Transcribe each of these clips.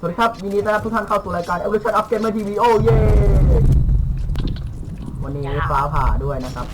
สวัสดีครับยินดีต้อนรับทุกท่านเข้าสู่รายการ Evolution of Gamer TV โอ้เย่วันนี้ฟ้าผ่าด้วยนะครับ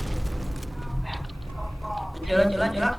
เจอแล้วเจอแล้วเจอแล้ว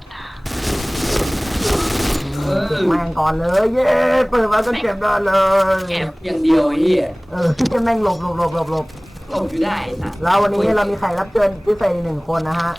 เก็บแม่งก่อนเลย เย่เปิดมาก็เก็บได้เลยแอบอย่างเดียวไอ้เหี้ยเออที่แม่งหลบหลบหลบหลบหลบหลบอยู่ได้นะแล้ววันนี้เรามีแขกรับเชิญพิเศษอีกหนึ่งคนนะฮะ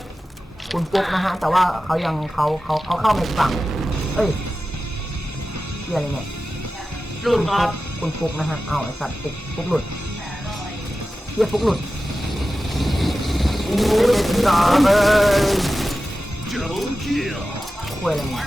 คุณปุ๊กนะฮะแต่ว่าเขายังเขาเขาเขาเข้ามาอีกฝั่งเอ้ยเฮียอะไรเนี่ย หลุดครับ คุณฟุกนะฮะ เอาไอสัตว์ฟุกฟุกหลุดเฮียฟุกหลุดโอ้ยจ้าเลยคุยอะไรเนี่ย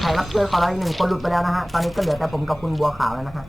ใครรับเชิญขอเราอีกหนึ่งคนหลุดไปแล้วนะฮะ ตอนนี้ก็เหลือแต่ผมกับคุณบัวขาวแล้วนะฮะ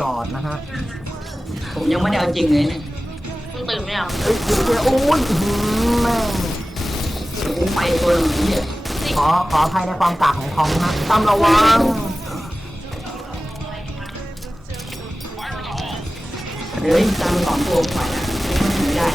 จอดนะฮะผมยังไม่ได้เอาจริงเลยเนี่ยเพิ่งตื่นไม่เอาเอ้ยเฮียโอ้ยอื้อหือแม่ง ขอขออภัยในความกากของคอมนะฮะตามระวังเฮ้ยตามสองตัวไม่ไหวแล้วไม่ได้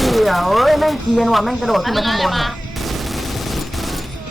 เดี๋ยวเอ้ยแม่งเกรียนว่ะแม่งกระโดดขึ้นไม่มาข้างบนอะ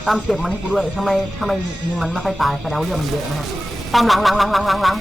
ตามเก็บมันให้กูด้วยทำไมทำไมยิงมันไม่ค่อยตายแสดงว่าเลือดมันเยอะนะฮะตามหลังหลังหลังหลังหลังหลัง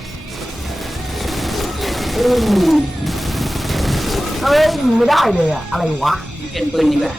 เอ้ยยิงไม่ได้เลยอะอะไรวะเปลี่ยนปืนดีกว่า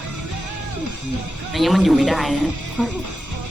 ไม่งั้นมันอยู่ไม่ได้นะ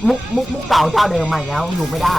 มุกมุกมุกเก่าเจ้าเดิมใหม่แล้วอยู่ไม่ได้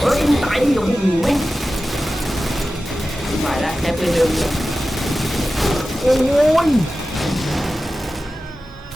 เฮ้ยตายดิโอ้โหแม่งไม่ไหวแล้วใช้ปืนเดิมเลยโอ้ย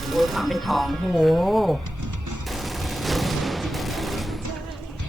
โดนถามเป็นทองโอ้โห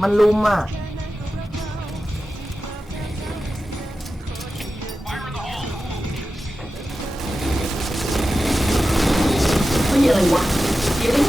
มันลุมอะ วะเฮ้ย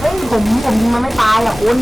เฮ้ยผมผมยิงมันไม่ตายอะคุณ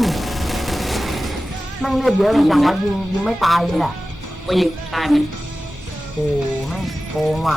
แม่งเลือดเยอะจังวะยิงยิงไม่ตายเลยอะว่ายิงตายไหมโอ้แม่งโกงว่ะ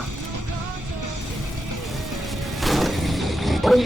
โอ้ย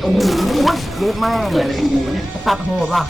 โอ้โหอุ้ยเย็บแม่งเกิดอะไรขึ้นกูเนี่ยไอ้สัตว์โหดว่ะ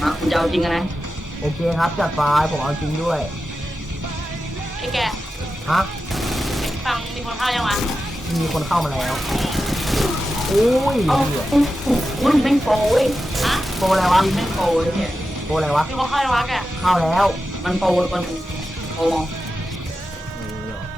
มาคุณจะเอาจริงกันนะโอเคครับจัดไปผมเอาจริงด้วยไอ้แกฮะฟังมีคนเข้ายังวะมีคนเข้ามาแล้ว อุ้ยเอ้าเหี้ยอุ้ยแม่งโปรเว้ยฮะโปรอะไรวะแม่งโปรเลยเนี่ยโปรอะไรวะมีคนเข้ายังวะแกเข้าแล้วมันโปรมันโปรมอง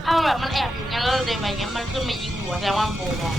ถ้ามันแบบมันแอบอยู่งั้นแล้วเราเดินไปอย่างเงี้ยมันขึ้นมายิงหัวแสดงว่ามันโปรมอง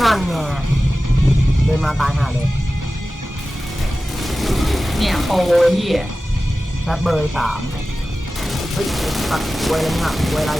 นั่นไงเดินมาตายห่าเลยเนี่ยโปรเฮียแซดเบอร์สามเฮ้ยไอ้สัตว์ควยอะไรมึงอะควยอะไร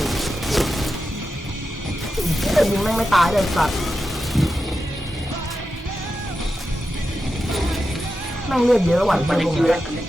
ไอ้ยิงแม่งไม่ตายเลยสัตว์ แม่งเลือดเยอะว่ะมันไอ้จะพวกคิวนี้ได้กันเนี่ย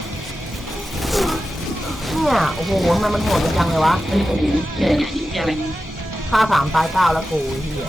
เนี่ยโอ้โหทำไมมันโหดจังเลยวะเฮ้ยโอ้โหเฮียเนี่ยเฮียอะไรฆ่าสามตายเก้าแล้วกูไอ้เฮีย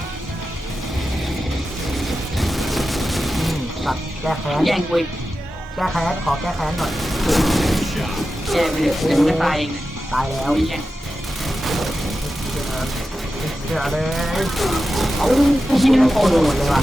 อืมตัดแก้แค้นแย่งกูอีกแก้แค้นขอแก้แค้นหน่อยแย่ไปเถอะเดี๋ยวมันก็ตายเองนะตายแล้วเอาไม่แย่งเดี๋ยวเลยเอาเฮียมันโปรโหดเลยว่ะ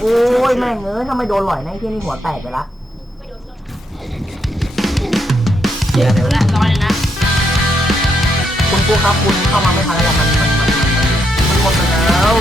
โอ้ยแม่งเอ้ยถ้าไม่โดนหล่อยนะไอ้เที่ยนี่หัวแตกไปละเฮียอะไรนั่นวะแหละร้อยเลยนะคุณครูครับคุณเข้ามาไม่ทันแล้วแหละมันมันมันมันหมดไปแล้ว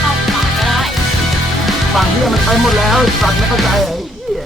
เข้าฝั่งก็ได้ฝั่งเฮียมันไปหมดแล้วสัตว์ไม่เข้าใจเหรอไอ้เฮีย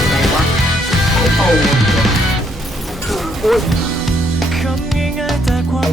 อะไรวะโปรโอ้ยคำง่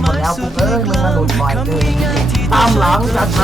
หมดแล้วามหมายสุดลึกล้ำคำง่ายเลยตามหลังจัดไป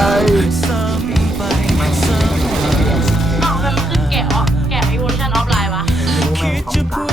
ซ้ำไปซ้ำมาอ้าวมันขึ้นแกะออฟแกะไอโวชั่นออฟไลน์วะ รู้แม่คิงดของจะกลา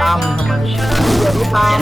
ตามทำไมรู้ตาม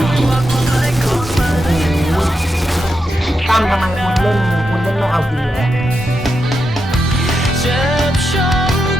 ตามทำไมคุณเล่นคุณเล่นไม่เอาจริงเลย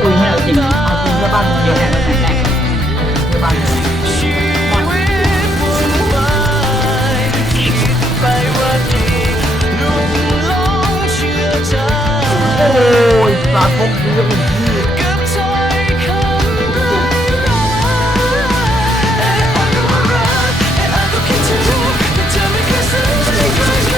อุ้ยไม่เอาจริงเอาจริงแค่บ้านเดียวแค่บ้านเดียว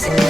Cosmic.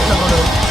ดเย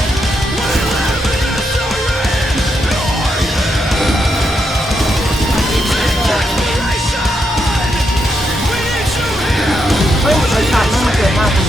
เฮ้ยไอ้ตันนั่นมันเกินมากเลย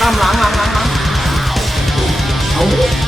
ตามหลังหลังหลังหลังเอา